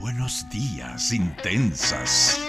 Buenos días, intensas.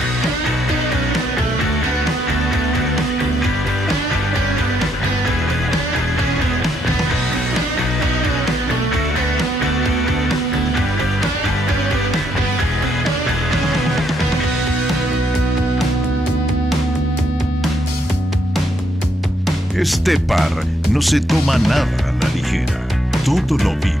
Este par no se toma nada a la ligera, todo lo vive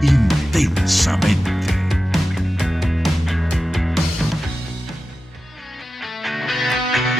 intensamente.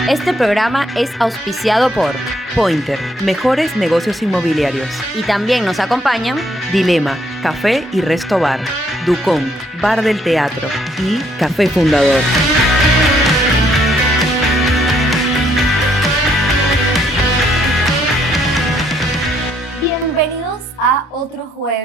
Este programa es auspiciado por Pointer, mejores negocios inmobiliarios. y también nos acompañan Dilema, Café y Resto Bar. Ducom, Bar del Teatro. Y Café Fundador.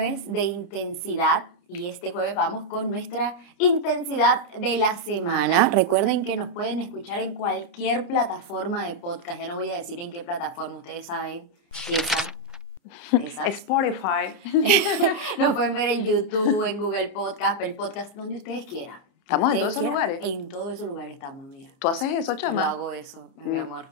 Jueves de intensidad y este jueves vamos con nuestra intensidad de la semana. Recuerden que nos pueden escuchar en cualquier plataforma de podcast. Ya no voy a decir en qué plataforma, ustedes saben. Esa. Esa. Spotify. Nos pueden ver en YouTube, en Google Podcast, el podcast donde ustedes quieran. ¿Estamos en todos esos lugares? En todos esos lugares estamos, mira. ¿Tú haces eso, Yo chama? hago eso, mi amor.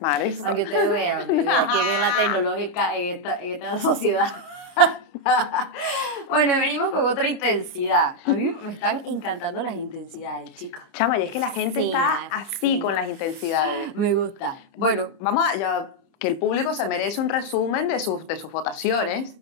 Madre. Para que ustedes vean que la tecnológica en esta, en esta sociedad. bueno, venimos con otra intensidad. A mí me están encantando las intensidades, chicos. Chama, y es que la gente Sí, está sí. así con las intensidades. Me gusta. Bueno, vamos a ya, que el público se merece un resumen de sus, de sus votaciones.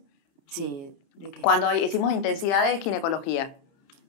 Sí. ¿de qué? Cuando hicimos intensidad de ginecología.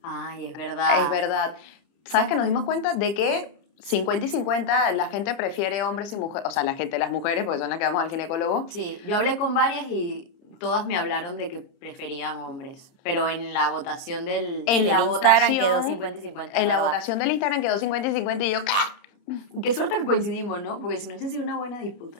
Ay, es verdad. Es verdad. ¿Sabes que nos dimos cuenta de que 50 y 50 la gente prefiere hombres y mujeres? O sea, la gente, las mujeres, porque son las que vamos al ginecólogo. Sí, yo hablé con varias y todas me hablaron de que preferían hombres. Pero en la votación del, En la Instagram votación- quedó 50 y 50. En la ¿verdad? votación del Instagram quedó 50 y 50 y yo, ¿qué? Qué suerte que coincidimos, ¿no? Porque si no, hubiese sido una buena disputa.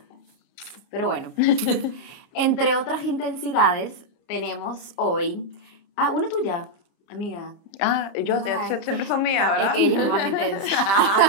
Pero bueno, entre otras intensidades, tenemos hoy. Ah, una tuya, amiga. Ah, yo, se- siempre son mías, Es ¿verdad? que ella es más intensa.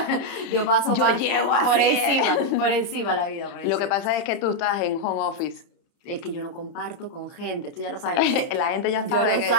Yo paso Yo más llego por así. encima, por encima la vida. Por Lo que encima. pasa es que tú estás en home office. Es que yo no comparto con gente, tú ya lo sabes. La gente ya sabe yo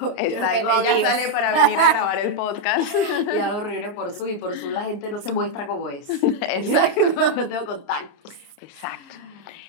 no Exacto, ella amigos. sale para venir a grabar el podcast. Y hago reuniones por Zoom y por Zoom la gente no se muestra como es. Exacto. no tengo contactos. Exacto.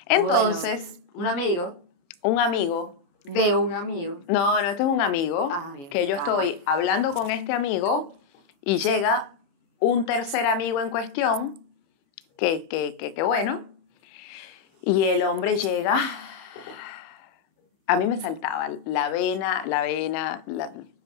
Entonces, Un amigo un amigo, de un amigo. no, no, este es un amigo, Ah, bien. que yo Ah, estoy hablando con este amigo y llega un tercer amigo en cuestión, que, que, que, que bueno, y el hombre llega, a mí me saltaba la vena, la vena,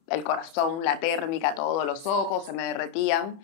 el corazón, la térmica, todos los ojos se me derretían.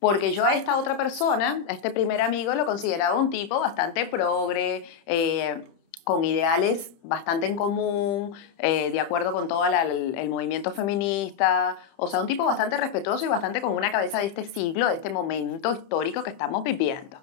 Porque yo a esta otra persona, a este primer amigo, lo consideraba un tipo bastante progre, eh, con ideales bastante en común, eh, de acuerdo con todo el movimiento feminista, o sea, un tipo bastante respetuoso y bastante con una cabeza de este siglo, de este momento histórico que estamos viviendo.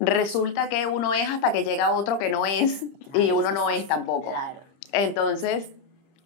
Resulta que uno es hasta que llega otro que no es y uno no es tampoco. Claro. Entonces,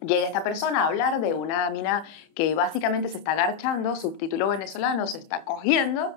llega esta persona a hablar de una mina que básicamente se está agarchando, subtítulo venezolano, se está cogiendo,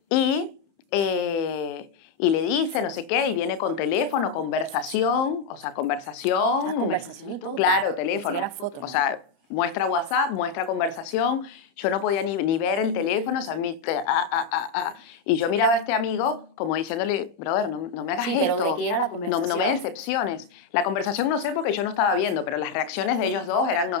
y, eh, y le dice no sé qué, y viene con teléfono, conversación, o sea, conversación. Ah, conversación y todo. Claro, teléfono. Foto. O sea, muestra WhatsApp, muestra conversación. Yo no podía ni, ni ver el teléfono, o sea, mi, te- ah, ah, ah, y yo miraba a este amigo como diciéndole, brother, no, no me hagas Sí, pero esto. ¿de qué era la No, no me decepciones. La conversación no sé porque yo no estaba viendo, pero las reacciones de ellos dos eran, no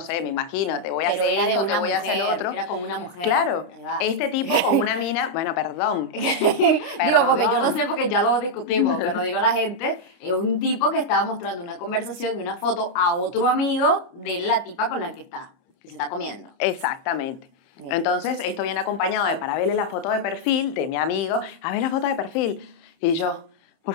sé, me imagino, te voy a Pero hacer esto, te voy a hacer lo otro. Era como una mujer. Claro, este tipo con una mina, bueno, perdón. digo, porque yo no Perdón. sé, porque ya lo discutimos, pero digo a la gente, es un tipo que estaba mostrando una conversación y una foto a otro amigo de la tipa con la que está, que se está comiendo. Exactamente. Entonces, esto viene acompañado de para verle la foto de perfil de mi amigo, a ver la foto de perfil. Y yo, por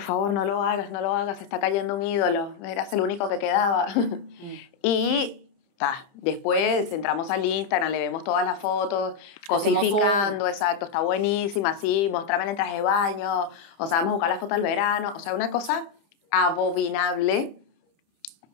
favor, no lo hagas, no lo hagas, está cayendo un ídolo, eras el único que quedaba. y ta, después entramos al Instagram, le vemos todas las fotos, cosificando, exacto, está buenísima, sí, mostrame el traje de baño, o sea, vamos a buscar la foto del verano, o sea, una cosa abominable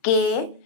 que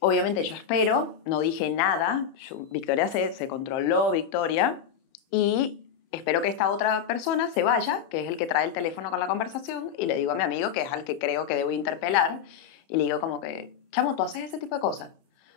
obviamente yo espero, no dije nada, yo- Victoria se, se controló, Victoria, y espero que esta otra persona se vaya, que es el que trae el teléfono con la conversación, y le digo a mi amigo, que es al que creo que debo interpelar, y le digo como que, chamo, tú haces ese tipo de cosas.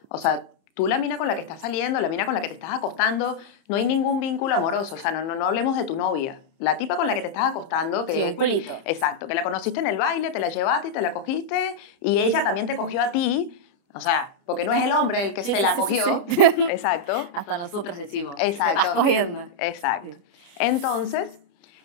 O sea, tú la mina con la que estás saliendo, la mina con la que te estás acostando, no hay ningún vínculo amoroso, o sea, no, no, no hablemos de tu novia. La tipa con la que te estás acostando, que Sí, culito. Exacto, que la conociste en el baile, te la llevaste y te la cogiste, y ella también te cogió a ti, o sea, porque no es el hombre el que Sí, se la sí, cogió. sí, Exacto, Hasta nosotros decimos. Exacto. Cogiendo. exacto. Entonces,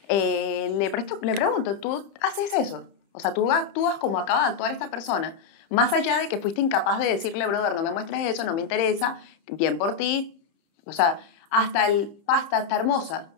eh, le, presto, le pregunto, ¿tú haces eso? O sea, ¿tú actúas como acaba de actuar esta persona? Más allá de que fuiste incapaz de decirle, brother, no me muestres eso, no me interesa, bien por ti. O sea, hasta el pasta está hermosa.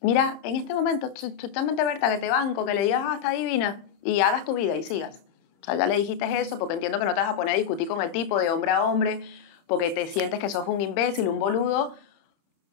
Mira, en este momento, estoy totalmente abierta que te banco, que le digas, ah, está divina, y hagas tu vida y sigas. O sea, ya le dijiste eso porque entiendo que no te vas a poner a discutir con el tipo de hombre a hombre, porque te sientes que sos un imbécil, un boludo,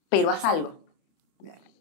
pero haz algo.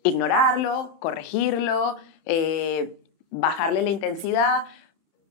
Ignorarlo, corregirlo, eh, bajarle la intensidad,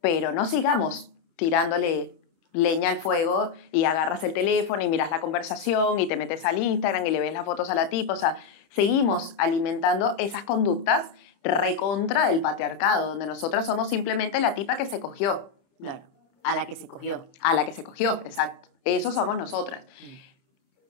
pero no sigamos tirándole leña al fuego y agarras el teléfono y miras la conversación y te metes al Instagram y le ves las fotos a la tipa. O sea, seguimos alimentando esas conductas recontra del patriarcado, donde nosotras somos simplemente la tipa que se cogió, Claro. A la que se cogió. a la que se cogió, exacto. Eso somos nosotras. Mm.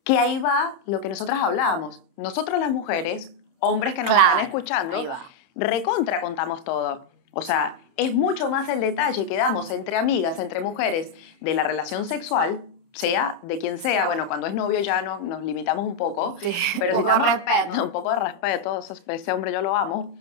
Que ahí va lo que nosotras hablábamos. Nosotros las mujeres, hombres que nos Claro, están escuchando, Ahí va. recontra contamos todo. O sea, es mucho más el detalle que damos entre amigas, entre mujeres, de la relación sexual, sea de quien sea. Bueno, cuando es novio ya no, nos limitamos un poco. Sí. Pero Un si poco de estamos- respeto. Un poco de respeto, ese hombre yo lo amo.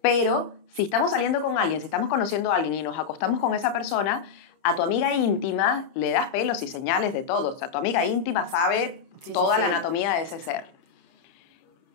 Pero si estamos saliendo con alguien, si estamos conociendo a alguien y nos acostamos con esa persona, a tu amiga íntima le das pelos y señales de todo. O sea, tu amiga íntima sabe Sí, sí, toda la anatomía de ese ser.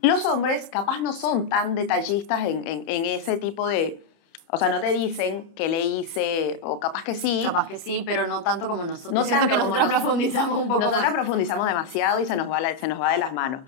Los hombres capaz no son tan detallistas en, en- en ese tipo de... O sea, no te dicen que le hice, o capaz que sí. Capaz que sí, pero no tanto como nosotros. No Siento tanto que nosotros nosotros. profundizamos un poco Nosotras más. profundizamos demasiado y se nos, va la- se nos va de las manos.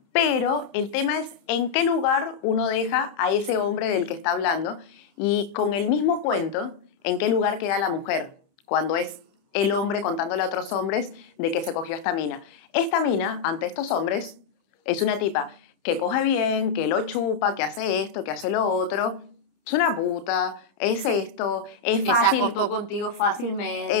Pero el tema es en qué lugar uno deja a ese hombre del que está hablando y con el mismo cuento, en qué lugar queda la mujer cuando es el hombre contándole a otros hombres de que se cogió esta mina. Esta mina, ante estos hombres, es una tipa que coge bien, que lo chupa, que hace esto, que hace lo otro. Es una puta, es esto, es Que se fácil. acostó contigo fácilmente.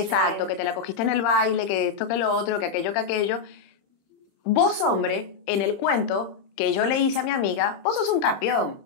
Exacto, que te la cogiste en el baile, que esto, que lo otro, que aquello, que aquello. Vos, hombre, en el cuento que yo le hice a mi amiga, vos sos un campeón.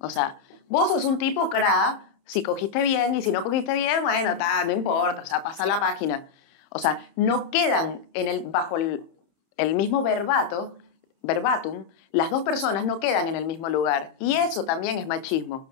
O sea, vos sos un tipo cra, si cogiste bien y si no cogiste bien, bueno, ta, no importa, o sea, pasa la página. O sea, no quedan en el, bajo el, el mismo verbato, verbatum, las dos personas no quedan en el mismo lugar. Y eso también es machismo.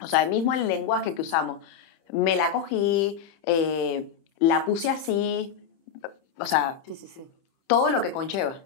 O sea, mismo el lenguaje que usamos. Me la cogí, eh, la puse así, o sea, Sí, sí, sí. Todo lo que conlleva.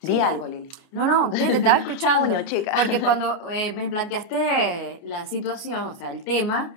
Di Sí. algo, Lili. No, no, te estaba escuchando. Coño, chica. Porque cuando eh, me planteaste la situación, o sea, el tema,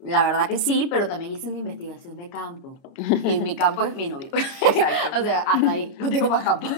la verdad que sí, pero también hice una investigación de campo. Y mi campo es mi novio. Exacto. O sea, hasta ahí, no tengo más campo.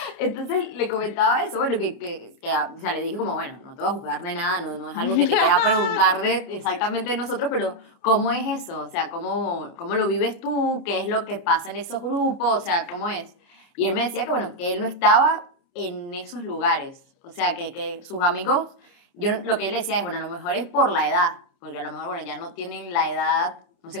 Entonces le comentaba eso, bueno, que, que, que, o sea, le dije como, bueno, no te voy a juzgar de nada, no, no es algo que te quiera preguntar de, exactamente de nosotros, pero ¿cómo es eso? O sea, ¿cómo, ¿cómo lo vives tú? ¿Qué es lo que pasa en esos grupos? O sea, ¿cómo es? Y él me decía que, bueno, que él no estaba en esos lugares. O sea, que, que sus amigos, yo lo que él decía es, bueno, a lo mejor es por la edad, porque a lo mejor, bueno, ya no tienen la edad, no sé,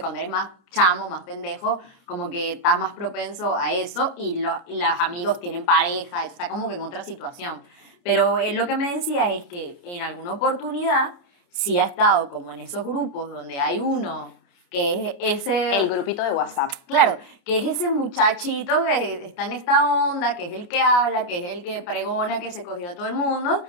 cuando eres más chamo, más pendejo, como que estás más propenso a eso y, lo, y los amigos tienen pareja, está como que en otra situación. Pero él lo que me decía es que en alguna oportunidad sí ha estado como en esos grupos donde hay uno que es ese... El grupito de WhatsApp. Claro, que es ese muchachito que está en esta onda, que es el que habla, que es el que pregona, que se cogió a todo el mundo,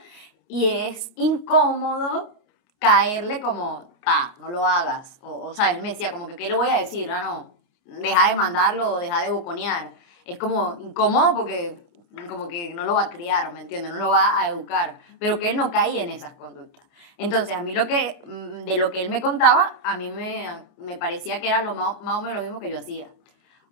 y es incómodo caerle como, ah, no lo hagas. O, o sea, él me decía como que, ¿qué le voy a decir? Ah, no, deja de mandarlo deja de buconear. Es como incómodo porque como que no lo va a criar, ¿me entiendes? No lo va a educar, pero que él no caía en esas conductas. Entonces, a mí lo que, mm, de lo que él me contaba, a mí me, me parecía que era lo más, más o menos lo mismo que yo hacía.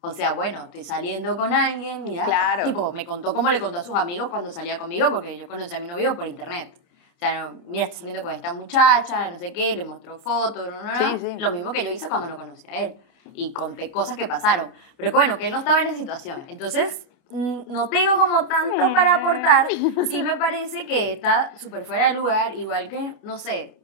O sea, bueno, estoy saliendo con alguien, mira, Claro. tipo, me contó cómo le contó a sus amigos cuando salía conmigo, porque yo conocí a mi novio por internet. O sea, no, mira, estoy saliendo con esta muchacha, no sé qué, le mostró fotos, no, no, no. Sí, sí. Lo mismo que yo hice cuando lo conocí a él. Y conté cosas que pasaron. Pero bueno, que él no estaba en esa situación. Entonces, mm, no tengo como tanto para aportar. Sí me parece que está súper fuera de lugar, igual que, no sé,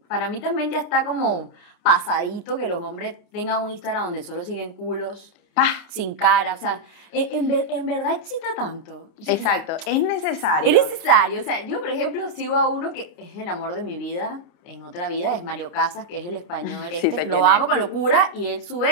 para mí también ya está como pasadito que los hombres tengan un Instagram donde solo siguen culos, Pa. sin cara, o sea, en, en en verdad excita tanto. Exacto, es necesario. Es necesario, o sea, yo por ejemplo sigo a uno que es el amor de mi vida, en otra vida, es Mario Casas, que es el español, Sí, este, lo amo con locura y él sube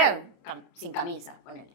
sin camisa con él.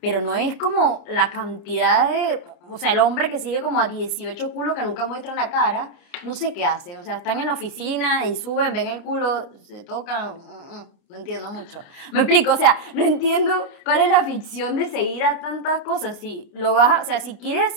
Pero no es como la cantidad de, o sea, el hombre que sigue como a 18 culos que nunca muestran la cara, no sé qué hace, o sea, están en la oficina y suben, ven el culo, se tocan, mm, mm, no entiendo mucho. Me explico, o sea, no entiendo cuál es la ficción de seguir a tantas cosas, si lo vas, a- o sea, si quieres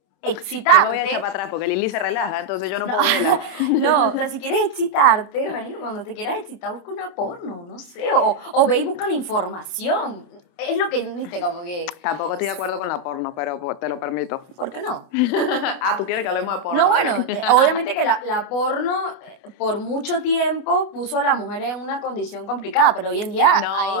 Yo excitarte, me voy a echar para atrás porque Lili se relaja, entonces yo no, No. puedo verla. no, o sea, si quieres excitarte, cuando te quieras excitar, busca una porno, no sé, o, o ve y busca la información. Es lo que, viste, como que, Tampoco estoy de acuerdo con la porno, pero te lo permito. ¿por qué no? ah, ¿tú quieres que hablemos de porno? No, bueno, obviamente que la, la porno eh, por mucho tiempo puso a la mujer en una condición complicada, pero hoy en día No, hay...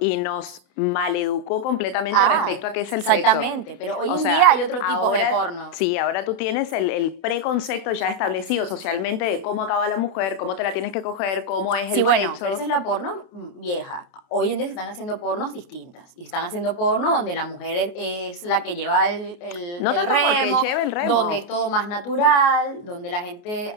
y nos maleducó completamente Ah, respecto a qué es el sexo. Exactamente, pero hoy O en sea, día hay otro tipo ahora- de porno. Sí, ahora tú tienes el, el preconcepto ya establecido socialmente de cómo acaba la mujer, cómo te la tienes que coger, cómo es Sí, el bueno, sexo. pero esa es la porno vieja. Hoy en día se están haciendo pornos distintas. Y están haciendo porno donde la mujer es, la que lleva el, el, No el remo, lleve el remo. donde es todo más natural, donde la gente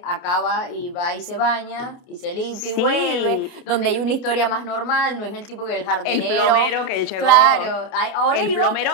acaba y va y se baña y se limpia Sí. y vuelve, donde hay una historia más normal, no es el tipo que el el jardinero. plomero que llegó. Claro, ahora El plomero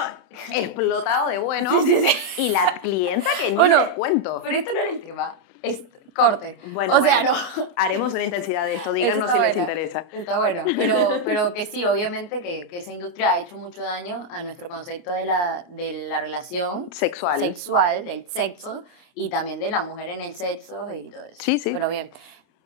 explotado de bueno. Sí, sí, sí. Y la clienta que ni Bueno, te cuento. Pero esto no era el tema. Es corte. Bueno, o sea, bueno, no. haremos una intensidad de esto. Díganos si les interesa. Está bueno, pero, pero que sí, obviamente que, que esa industria ha hecho mucho daño a nuestro concepto de la, de la relación Sexual. sexual, del sexo, y también de la mujer en el sexo y todo eso. Sí, sí. Pero bien,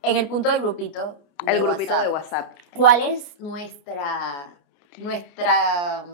en el punto del grupito. de el grupito WhatsApp, de WhatsApp. ¿Cuál es nuestra, nuestra,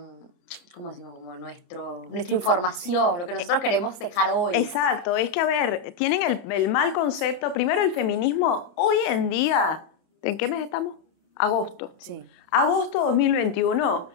¿cómo decimos? Como nuestro, nuestra información, lo que nosotros queremos dejar hoy? Exacto, es que a ver, tienen el, el mal concepto. Primero el feminismo, hoy en día, ¿en qué mes estamos? Agosto. Sí. Agosto 2021,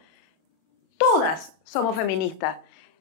todas somos feministas.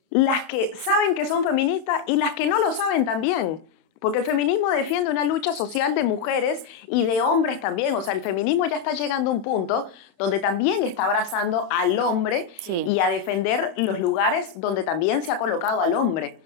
Las que saben que son feministas y las que no lo saben también. Porque el feminismo defiende una lucha social de mujeres y de hombres también. O sea, el feminismo ya está llegando a un punto donde también está abrazando al hombre Sí. y a defender los lugares donde también se ha colocado al hombre.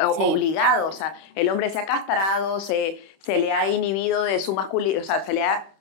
O- Sí. Obligado, o sea, el hombre se ha castrado, se, se le ha inhibido de su masculinidad, o sea, se le ha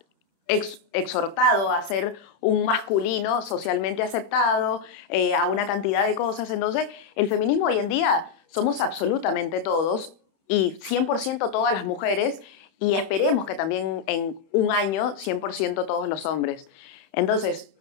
ex- exhortado a ser un masculino socialmente aceptado, eh, a una cantidad de cosas. Entonces, el feminismo hoy en día somos absolutamente todos y 100% todas las mujeres y esperemos que también en un año 100% todos los hombres. Entonces,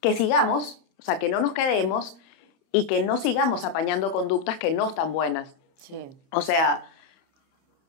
que sigamos, o sea, que no nos quedemos y que no sigamos apañando conductas que no están buenas. Sí. O sea,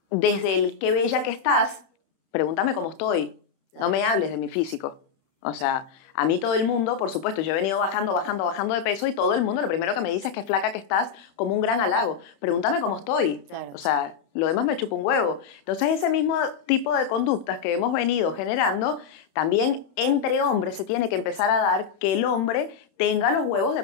desde el qué bella que estás, pregúntame cómo estoy. No me hables de mi físico. O sea, a mí todo el mundo, por supuesto, yo he venido bajando, bajando, bajando de peso y todo el mundo lo primero que me dice es que flaca que estás como un gran halago. Pregúntame cómo estoy. Claro. O sea, lo demás me chupa un huevo. Entonces, ese mismo tipo de conductas que hemos venido generando, también entre hombres se tiene que empezar a dar que el hombre tenga los huevos de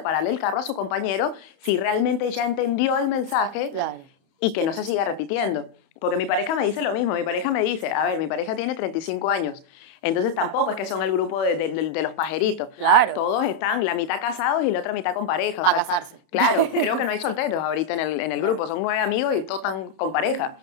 pararle el carro a su compañero si realmente ya entendió el mensaje Claro. y que no se siga repitiendo. Porque mi pareja me dice lo mismo, mi pareja me dice, a ver, mi pareja tiene 35 años, entonces tampoco es que son el grupo de, de- de los pajeritos. Claro. Todos están la mitad casados y la otra mitad con pareja. o A sea, casarse. Claro, creo que no hay solteros ahorita en el, en el grupo, son nueve amigos y todos están con pareja.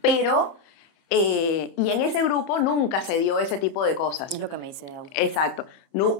Pero, eh, y en ese grupo nunca se dio ese tipo de cosas. Es lo que me dice. Exacto.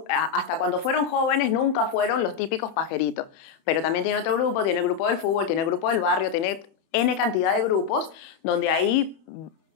Hasta cuando fueron jóvenes nunca fueron los típicos pajeritos. Pero también tiene otro grupo, tiene el grupo del fútbol, tiene el grupo del barrio, tiene N cantidad de grupos donde ahí...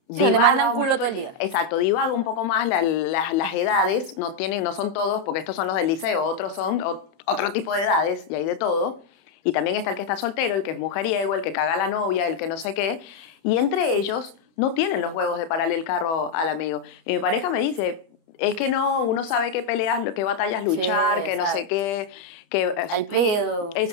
Sí, le mandan culo todo el día. Exacto, divaga un poco más la- la- las edades, no, tienen, no son todos, porque estos son los del liceo, otros son o- otro tipo de edades, y hay de todo. Y también está el que está soltero, el que es mujeriego, el que caga a la novia, el que no sé qué. Y entre ellos no tienen los huevos de pararle el carro al amigo. Y mi pareja me dice, es que no, uno sabe qué peleas, qué batallas Sí, luchar, que no sé qué, que Al pedo. es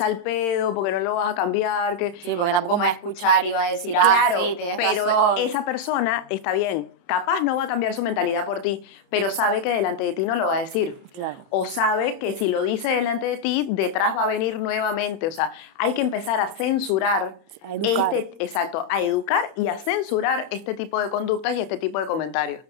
al pedo, porque no lo vas a cambiar, que... Sí, porque tampoco me va a escuchar y va a decir, ah, Claro, sí, tienes pero razón. esa persona está bien, capaz no va a cambiar su mentalidad por ti, pero sabe que delante de ti no lo va a decir. Claro. O sabe que si lo dice delante de ti, detrás va a venir nuevamente. O sea, hay que empezar a censurar A educar. este, exacto, a educar y a censurar este tipo de conductas y este tipo de comentarios.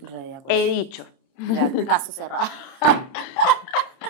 Re de acuerdo. He dicho. Caso cerrado.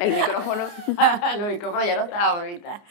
El micrófono. Lo micrófono ya no estaba ahorita.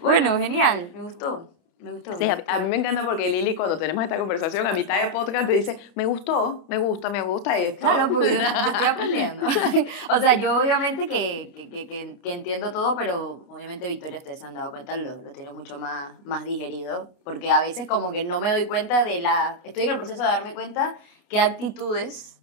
Bueno, genial, me gustó. Me gustó. Sí, a, a mí me encanta porque Lili cuando tenemos esta conversación a mitad de podcast te dice, me gustó, me gusta, me gusta esto. Claro, porque yo estoy aprendiendo. o sea, yo obviamente que, que, que, que- que entiendo todo, pero obviamente Victoria, ustedes se han dado cuenta, lo, lo tiene mucho más, más digerido, porque a veces como que no me doy cuenta de la... Estoy en el proceso de darme cuenta qué actitudes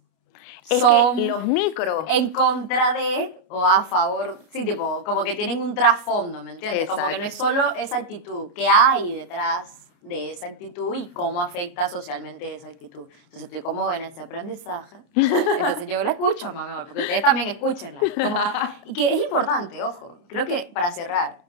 es son que los micros... en contra de o a favor, sí, tipo, como que tienen un trasfondo, ¿me entiendes? Como que Exacto. no es solo esa actitud, que hay detrás de esa actitud y cómo afecta socialmente esa actitud. Entonces estoy como en ese aprendizaje. Entonces yo la escucho, mamá, porque ustedes también escúchenla. Como- y que es importante, ojo, creo que para cerrar,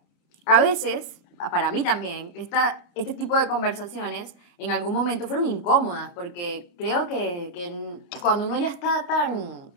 a veces, para mí también, esta, este tipo de conversaciones en algún momento fueron incómodas, porque creo que, que cuando uno ya está tan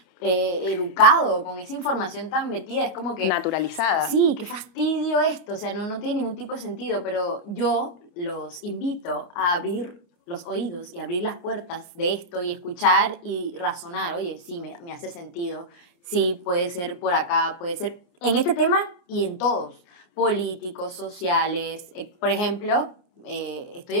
eh, educado, con esa información tan metida, es como que... naturalizada. Sí, qué fastidio esto, o sea, no, no tiene ningún tipo de sentido, pero yo los invito a abrir los oídos y abrir las puertas de esto y escuchar y razonar, oye, sí, me, me hace sentido, sí, puede ser por acá, puede ser en este tema y en todos, políticos, sociales, eh, por ejemplo, eh, estoy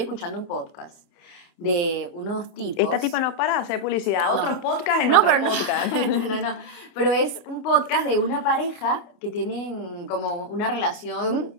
escuchando un podcast de unos tipos... Esta tipa no para de hacer publicidad No. otros podcasts en No, otros pero no. podcast. no, no, pero es un podcast de una pareja que tienen como una relación,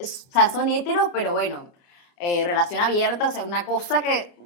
o sea, son heteros, pero bueno, eh, relación abierta, o sea, una cosa que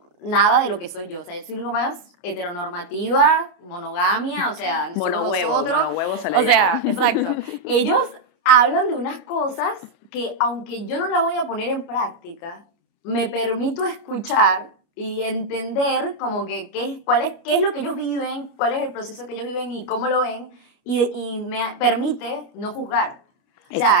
nada de lo que soy yo, o sea, yo soy lo más heteronormativa, monogamia, o sea, somos Monohuevo, nosotros, monohuevo se le o sea, exacto. Ellos hablan de unas cosas que aunque yo no la voy a poner en práctica, me permito escuchar y entender como que qué, cuál es, qué es lo que ellos viven, cuál es el proceso que ellos viven y cómo lo ven, y, y me permite no juzgar. O sea,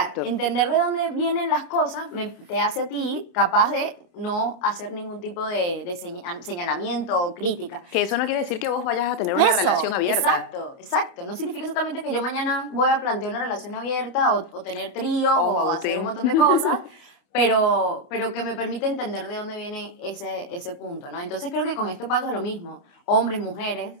Exacto. entender de dónde vienen las cosas me, te hace a ti capaz de no hacer ningún tipo de, de seña- señalamiento o crítica. Que eso no quiere decir que vos vayas a tener una Eso, relación abierta. Exacto, exacto. No significa exactamente que yo mañana voy a plantear una relación abierta o, o tener trío O o, hacer un montón de cosas, pero, pero que me permite entender de dónde viene ese, ese punto, ¿no? Entonces creo que con esto pasa lo mismo. Hombres, mujeres,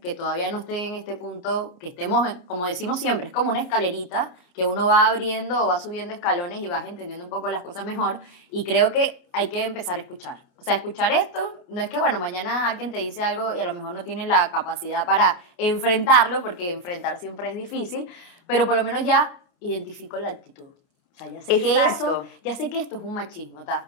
que todavía no estén en este punto, que estemos, como decimos siempre, es como una escalerita que uno va abriendo o va subiendo escalones y vas entendiendo un poco las cosas mejor. Y creo que hay que empezar a escuchar. O sea, escuchar esto no es que, bueno, mañana alguien te dice algo y a lo mejor no tiene la capacidad para enfrentarlo, porque enfrentar siempre es difícil, pero por lo menos ya identifico la actitud. O sea, ya sé que eso, ya sé que esto es un machismo, ¿ta?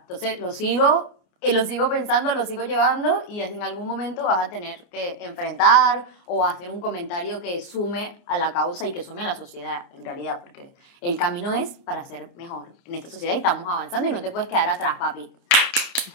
Entonces lo sigo, y lo sigo pensando, lo sigo llevando y en algún momento vas a tener que enfrentar o hacer un comentario que sume a la causa y que sume a la sociedad, en realidad, porque el camino es para ser mejor. En esta sociedad estamos avanzando y no te puedes quedar atrás, papi.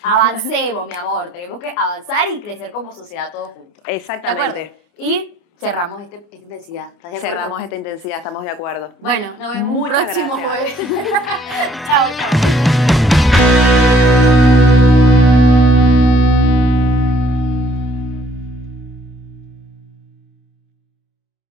Avancemos, mi amor. Tenemos que avanzar y crecer como sociedad todos juntos. Exactamente. Y cerramos este, esta intensidad. ¿Estás de acuerdo? Cerramos esta intensidad, estamos de acuerdo. Bueno, nos vemos Muchas próximo gracias. jueves. chao, chao.